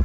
তো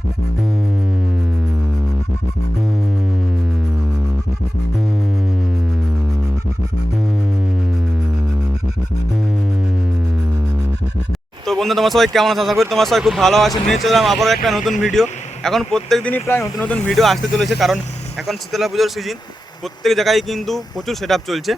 বন্ধু, তোমার সবাই কেমন আছে? আশা করি তোমার সবাই খুব ভালো আছে। নিয়ে চললাম আবারও একটা নতুন ভিডিও এখন প্রত্যেক দিনই প্রায় নতুন নতুন ভিডিও আসতে চলেছে, কারণ এখন শীতলা পুজোর সিজন প্রত্যেক জায়গায় কিন্তু প্রচুর সেট চলছে।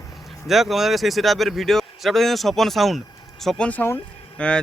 যাই হোক, তোমাদেরকে সেই সেট ভিডিও সেটআপটা কিন্তু স্বপন সাউন্ড স্বপন সাউন্ড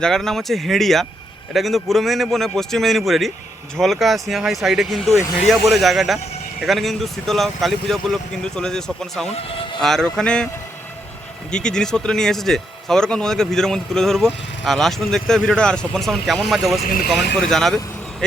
জায়গাটার নাম হচ্ছে হেড়িয়া। এটা কিন্তু পূর্ব মেদিনীপুর পশ্চিম মেদিনীপুরেরই। ঝলকা সিংহাই সাইডে কিন্তু হেড়িয়া বলে জায়গাটা। এখানে কিন্তু শীতলা, কালী পূজা উপলক্ষে কিন্তু চলেছে স্বপন সাউন্ড। আর ওখানে কী কী জিনিসপত্র নিয়ে এসেছে সব রকম তোমাদেরকে ভিডিওর মধ্যে তুলে ধরবো। আর লাস্ট পর্যন্ত দেখতে হবে ভিডিওটা, আর স্বপন সাউন্ড কেমন মাঝে অবশ্যই কিন্তু কমেন্ট করে জানাবে।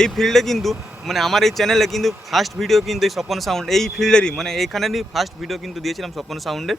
এই ফিল্ডে কিন্তু মানে আমার এই চ্যানেলে কিন্তু ফার্স্ট ভিডিও কিন্তু এই স্বপন সাউন্ড, এই ফিল্ডেরই মানে এইখানেরই ফার্স্ট ভিডিও কিন্তু দিয়েছিলাম স্বপন সাউন্ডের।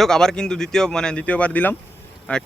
হোক, আবার কিন্তু দ্বিতীয় মানে দ্বিতীয়বার দিলাম।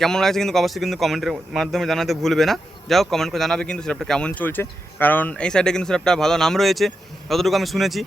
কেমন লাগছে কিন্তু অবশ্যই কিন্তু কমেন্টের মাধ্যমে জানাতে ভুলবে না। হোক কমেন্ট করে জানাবে কিন্তু সেটআপটা কেমন চলছে। কারণ এই সাইডে কিন্তু সেটআপটা ভালো নাম রয়েছে, যতটুকু আমি শুনেছি।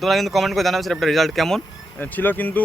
তোমরা কিন্তু কমেন্ট করে জানাবে সেটআপটা রেজাল্ট কেমন। ছিল কিন্তু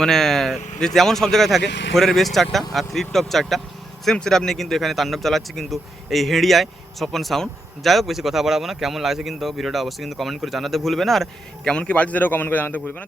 মানে যেমন সব জায়গায় থাকে ফোরের বেস চারটা আর থ্রি টপ চারটা। সেম সেট নিয়ে কিন্তু এখানে তাণ্ডব চালাচ্ছে কিন্তু এই হেডিয়ায় স্বপন সাউন্ড। যাই হোক, বেশি কথা বাড়াবো না। কেমন লাগছে কিন্তু ভিডিওটা অবশ্যই কিন্তু কমেন্ট করে জানাতে ভুলবে না। আর কেমন কি বাজছে সেটাও কমেন্ট করে জানাতে ভুলবে না।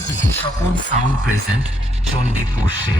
তো স্বপন সাউন্ড প্রেজেন্ট চণ্ডীপুর সে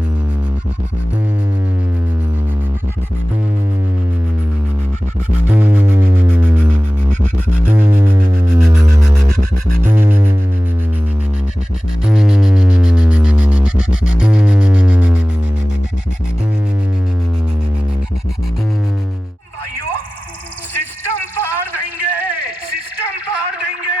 सिस्टम पार देंगे सिस्टम पार देंगे।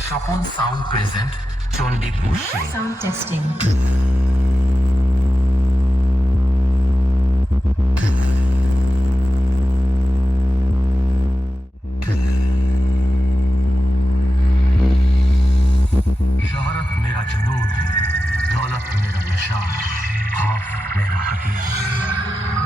शॉपन sound present Chandipur sound testing दौलत मेरा निशान खौफ मेरा हथियार।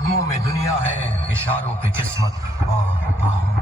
कदमों में दुनिया है इशारों पे किस्मत और बाहों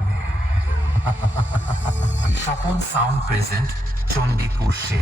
साउंड प्रेजेंट चंडीपुर से।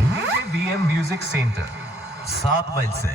बीएम म्यूज़िक सेंटर सात माइल से।